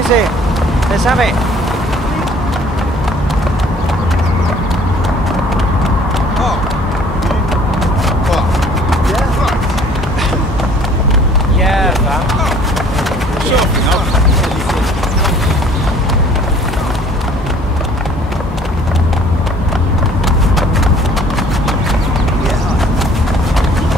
Luisi, se sabe.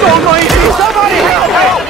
Somebody help! help!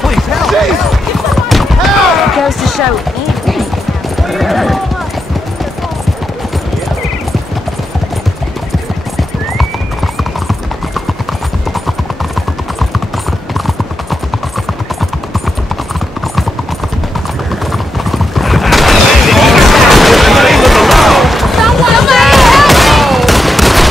Please help! Jeez! Help! Goes to show.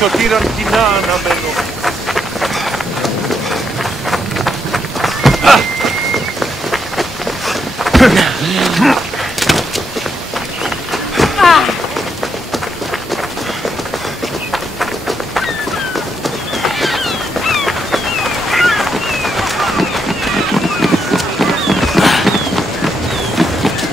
sortieren die namen